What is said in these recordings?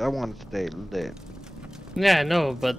I want to stay lit. Yeah, no, but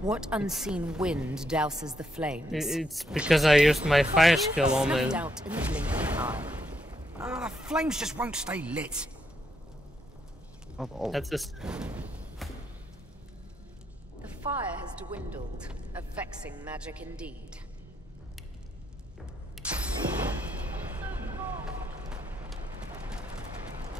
What unseen wind douses the i- flames? it's because I used my fire skill on Snuffed it. out in the blink eye. Ah, the flames just won't stay lit. Not all. That's just The fire has dwindled, a vexing magic indeed.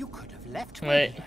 You could have left me Wait. here.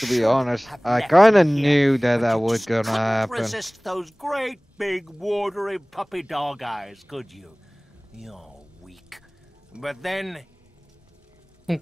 To be honest, I kinda me here, knew that but that you was gonna happen. resist those great big watery puppy dog eyes, could you? You're weak. But then,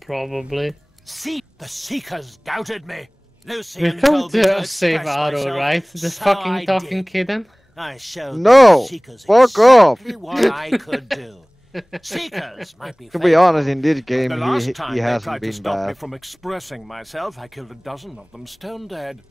probably. see, the Seekers doubted me. Lucy We're and going told me to to save express Aro, myself, right? The so fucking I talking did. kitten? I showed No! the Seekers Fuck off! what I could do. Seekers might be To be honest, in this game, The he, last he time they hasn't tried to been stop me from expressing myself, I killed a dozen of them stone dead.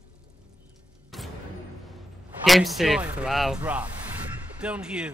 Game enjoy saved, a wow. drop. Don't you?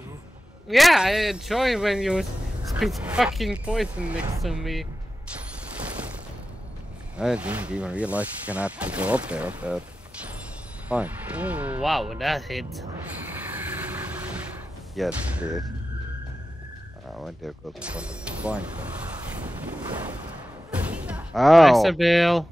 Yeah, I enjoy when you spit fucking poison next to me. I didn't even realize you can to go up there, but fine. Ooh, wow, that hit. Yes, it is. I went there because fine. Nice, Ow! Bill.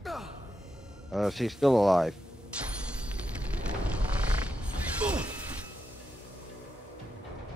Uh, she's still alive.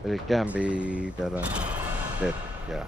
But it can be that I'm dead. Yeah,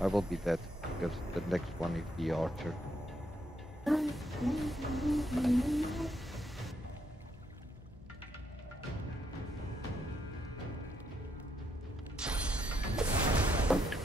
I will be dead because the next one is the archer.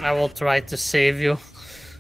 I will try to save you.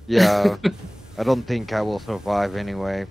Yeah, I don't think I will survive anyway.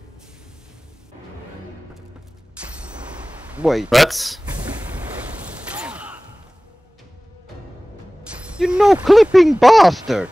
Wait, What? you no clipping bastard!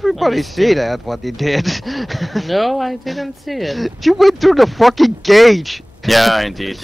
Everybody see that what he did? No, I didn't see it. you went through the fucking cage. Yeah, indeed.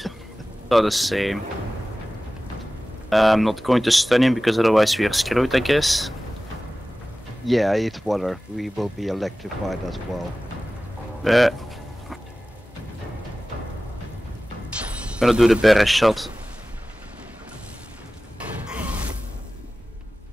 Thought the same. Uh, I'm not going to stun him because otherwise we are screwed, I guess. Yeah, it's water. We will be electrified as well. Uh, yeah. Gonna do the barrier shot.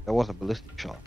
That was a ballistic shot.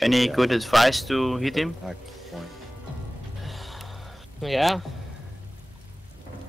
Any yeah. good advice to hit him? Yeah.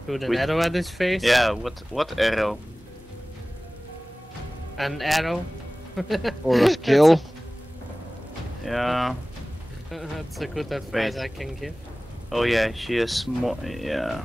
Shoot an We- arrow at his face. Yeah, what what arrow? An arrow. Or a skill. Yeah. That's a good advice I can give. Oh yeah, she is more. Yeah.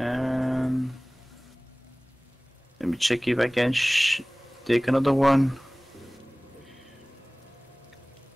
Um. Let me check if I can sh take another one.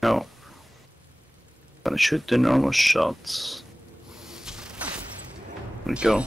No. Gonna shoot the normal shots. There we go.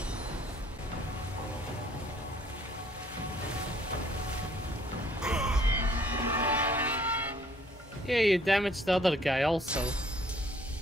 Yeah, you damaged the other guy also.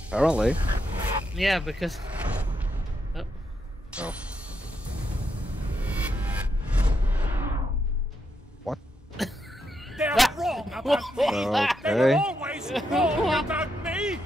Apparently. Yeah, because. About me! They were always wrong about me!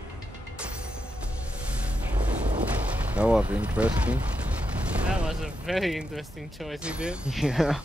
That was interesting. That was a very interesting choice he did. Yeah.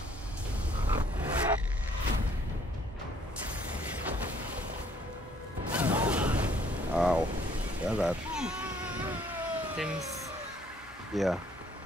Ow. Yeah, that. Tim's. Yeah.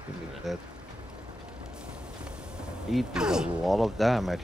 He is dead. He did a lot of damage.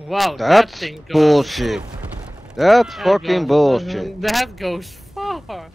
Wow, that That's thing goes. bullshit. That's that fucking goes- bullshit. That goes far.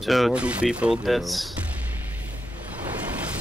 So two people dead.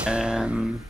And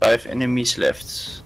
five enemies left.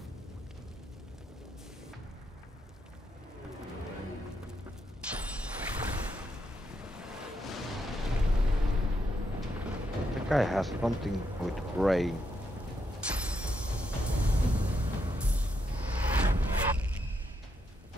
Guy has something with brain.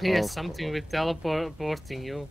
He has Oh, something with teleporting you.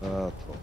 That's all.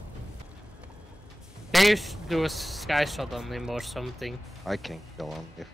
Can you sh- do a sky shot on him or something? I can kill him if.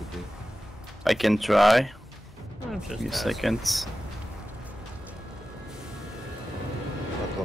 if I can try. Just Give me a asking. second.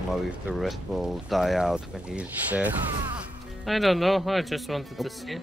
I if the rest will die out when he's dead. I don't know. I just wanted to see.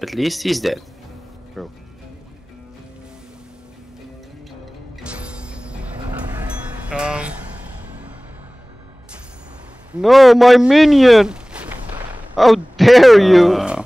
At least he's dead. True. Um, No, my minion! How dare you! Uh,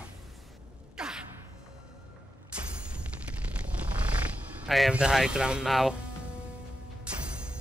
I have the high ground now.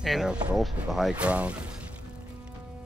I have also the high ground.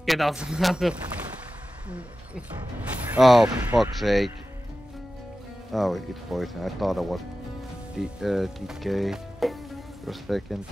Get off now. Oh, for fuck's sake. Oh, it's poison. I thought it was D uh, DK for a second.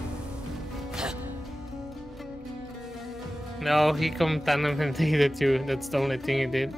No, he contaminated you. That's the only thing he did.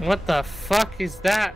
What the fuck is that?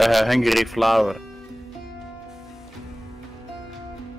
a hungry flower.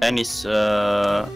And it's uh,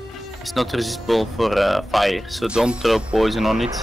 it's not resistible for uh, fire, so don't throw poison on it.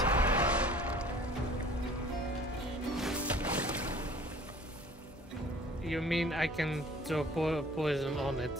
You mean I can throw po poison on it?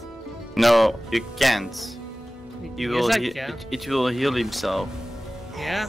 No, you can't. He will I can. it, it will heal himself. Yeah.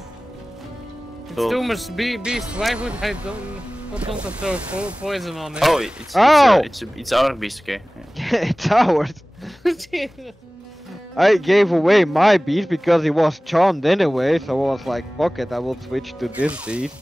It's So- Doomer's be beast. Why would I don't not want to throw po poison on it? Oh, it's it's, Ow! uh, it's, it's our beast, okay. Yeah. it's ours! I gave away my beast because he was charmed anyway, so I was like, fuck it, I will switch to this beast.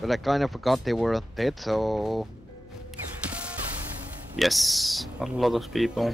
but I kind of forgot they were dead, so... Yes, a lot of people.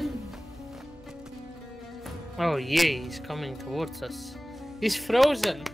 oh yeah, he's coming towards us. He's frozen.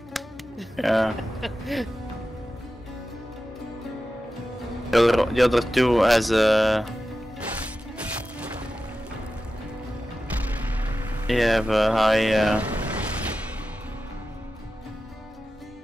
Yeah. The other, the other two has a. They have a high. Uh,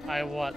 I what?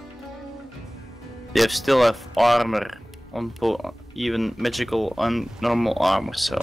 they have still have armor on po even magical and normal armor. So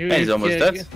You, Yeah, he's you almost ki- dead.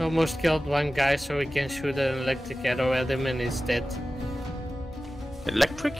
Almost killed one guy, so we can shoot an electric arrow at him and he's dead. electric.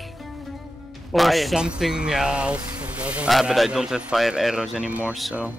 Or Fire. something else. it doesn't Ah, but I don't have fire arrows anymore. So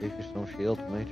Give you some shield, mate.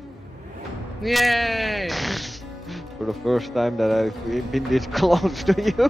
Yay! For the first time that I've been this close to you.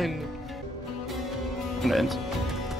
And and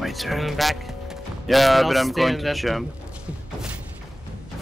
my turn. coming back. Yeah, I'll but I'm going to that- jump.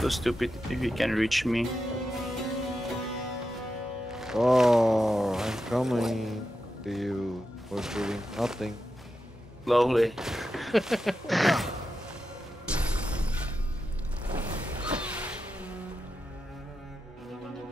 So stupid if he can reach me. oh, I'm coming to you for doing nothing. Slowly.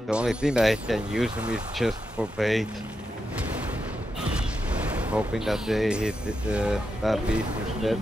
The only thing that I can use him is just for bait. Hoping that they hit the, uh, that beast instead.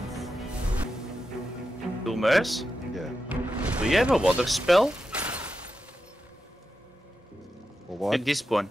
Doomers. Do you have a water spell? For what? At this point.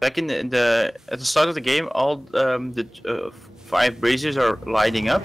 Back in the, in the at the start of the game, all um, the uh, five braziers are lighting up.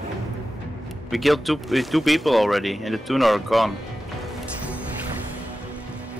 We killed two uh, two people already, and the two are gone.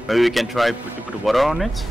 Maybe we can try to put water on it.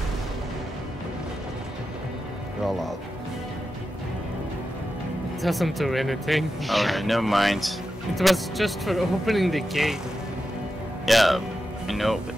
You're all out. It doesn't do anything. Alright, never mind. It was just for opening the gate. Yeah, I know, but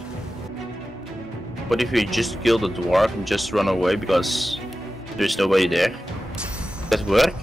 what if we just kill the dwarf and just run away because there's nobody there? That work?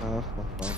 That's.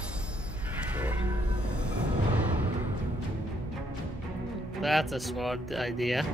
That's a smart idea.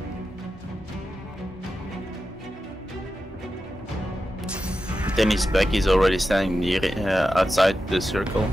Then he's back. He's already standing near uh, outside the circle.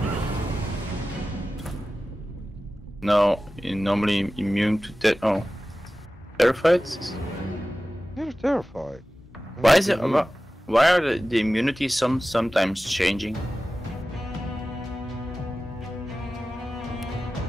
No, you're normally immune to that. Oh, terrified. You're terrified. Why is it? wh- Why are the, the immunities some sometimes changing?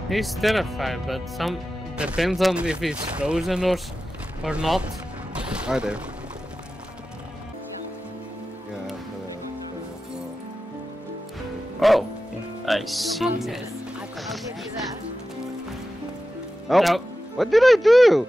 He's terrified, but some depends on if he's frozen or or not. Hi there. Yeah, uh, uh, Oh, yeah, I see. I've got to give you that. Oh, No. what did I do?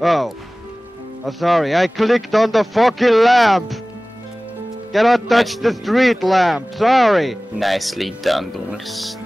Oh. Oh, sorry, I clicked on the fucking lamp! Cannot touch the street lamp, sorry! Nicely done, jongens.